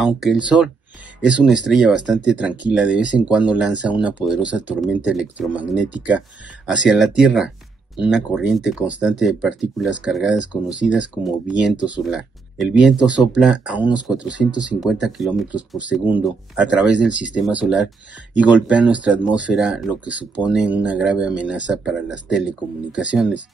Aunque el Sol es una estrella bastante tranquila, de vez en cuando lanza una poderosa tormenta electromagnética hacia la Tierra, una corriente constante de partículas cargadas conocidas como viento solar. El viento sopla a unos 450 kilómetros por segundo a través del sistema solar y golpea nuestra atmósfera, lo que supone una grave amenaza para las telecomunicaciones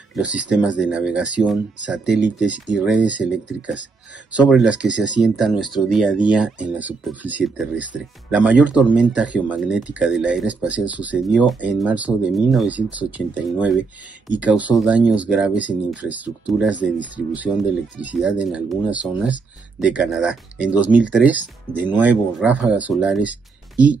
los sistemas de navegación, satélites y redes eléctricas, sobre las que se asienta nuestro día a día en la superficie terrestre. La mayor tormenta geomagnética de la era espacial sucedió en marzo de 1989 y causó daños graves en infraestructuras de distribución de electricidad en algunas zonas de Canadá. En 2003, de nuevo, ráfagas solares y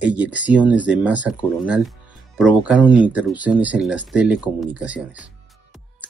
eyecciones de masa coronal provocaron interrupciones en las telecomunicaciones.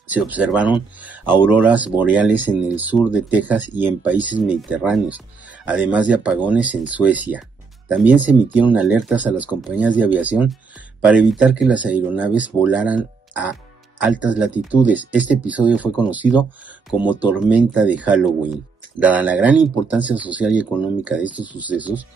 Se observaron auroras boreales en el sur de Texas y en países mediterráneos, además de apagones en Suecia. También se emitieron alertas a las compañías de aviación para evitar que las aeronaves volaran a altas latitudes. Este episodio fue conocido como tormenta de Halloween. Dada la gran importancia social y económica de estos sucesos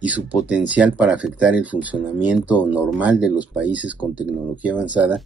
y su potencial para afectar el funcionamiento normal de los países con tecnología avanzada,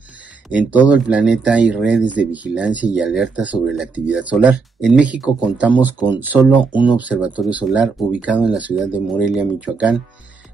en todo el planeta hay redes de vigilancia y alerta sobre la actividad solar. En México contamos con solo un observatorio solar ubicado en la ciudad de Morelia, Michoacán,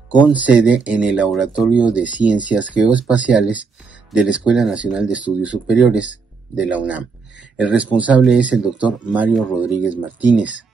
con sede en el Laboratorio de Ciencias Geoespaciales de la Escuela Nacional de Estudios Superiores de la UNAM. El responsable es el doctor Mario Rodríguez Martínez.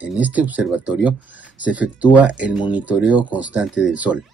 En este observatorio se efectúa el monitoreo constante del Sol.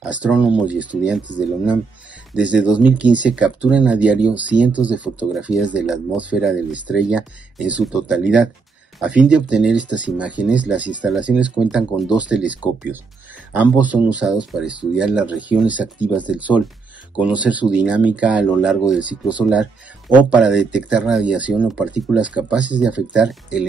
Astrónomos y estudiantes de la UNAM desde 2015 capturan a diario cientos de fotografías de la atmósfera de la estrella en su totalidad. A fin de obtener estas imágenes, las instalaciones cuentan con dos telescopios. Ambos son usados para estudiar las regiones activas del Sol, conocer su dinámica a lo largo del ciclo solar o para detectar radiación o partículas capaces de afectar el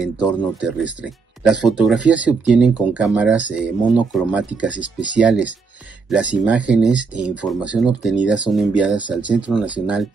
entorno terrestre. Las fotografías se obtienen con cámaras eh, monocromáticas especiales las imágenes e información obtenidas son enviadas al Centro Nacional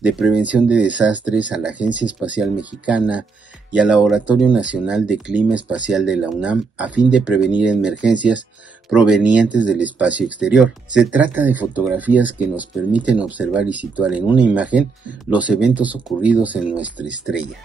de Prevención de Desastres, a la Agencia Espacial Mexicana y al Laboratorio Nacional de Clima Espacial de la UNAM a fin de prevenir emergencias provenientes del espacio exterior. Se trata de fotografías que nos permiten observar y situar en una imagen los eventos ocurridos en nuestra estrella.